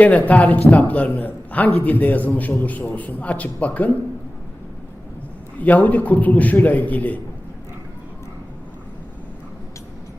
gene tarih kitaplarını hangi dilde yazılmış olursa olsun açıp bakın. Yahudi kurtuluşuyla ilgili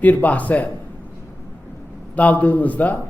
bir bahse daldığınızda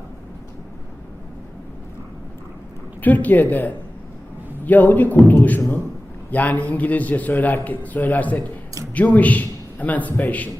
Türkiye'de Yahudi kurtuluşunun yani İngilizce söyler, söylersek Jewish Emancipation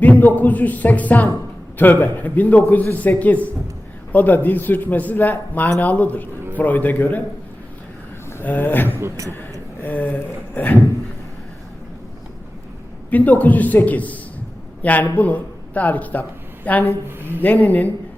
1980 tövbe 1908 o da dil sürçmesiyle manalıdır Freud'a göre. Ee, e, 1908 yani bunu tarih kitap yani Lenin'in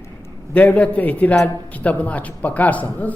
Devlet ve İhtilal kitabını açıp bakarsanız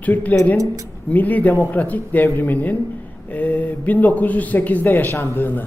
Türklerin Milli Demokratik Devriminin e, 1908'de yaşandığını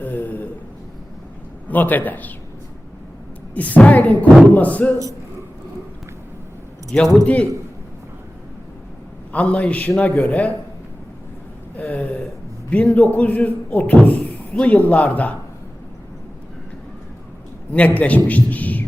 e, not eder. İsrail'in kurulması Yahudi anlayışına göre e, 1930'lu yıllarda netleşmiştir.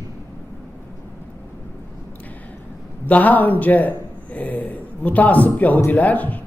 Daha önce e, mutasip Yahudiler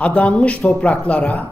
adanmış topraklara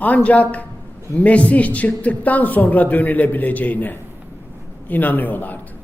ancak Mesih çıktıktan sonra dönülebileceğine inanıyorlardı.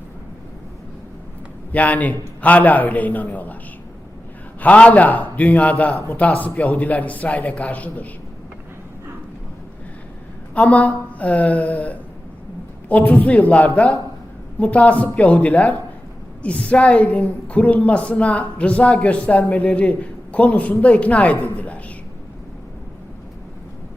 Yani hala öyle inanıyorlar. Hala dünyada mutasip Yahudiler İsrail'e karşıdır. Ama e, 30'lu yıllarda mutasip Yahudiler İsrail'in kurulmasına rıza göstermeleri konusunda ikna edildiler.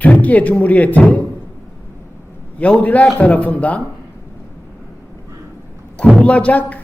Türkiye Cumhuriyeti Yahudiler tarafından kurulacak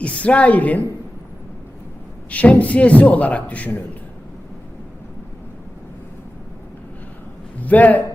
İsrail'in şemsiyesi olarak düşünüldü. Ve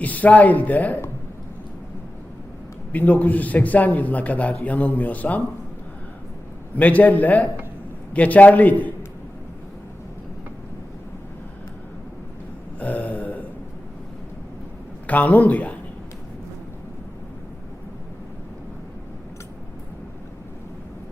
İsrail'de 1980 yılına kadar yanılmıyorsam mecelle geçerliydi. Ee, kanundu yani.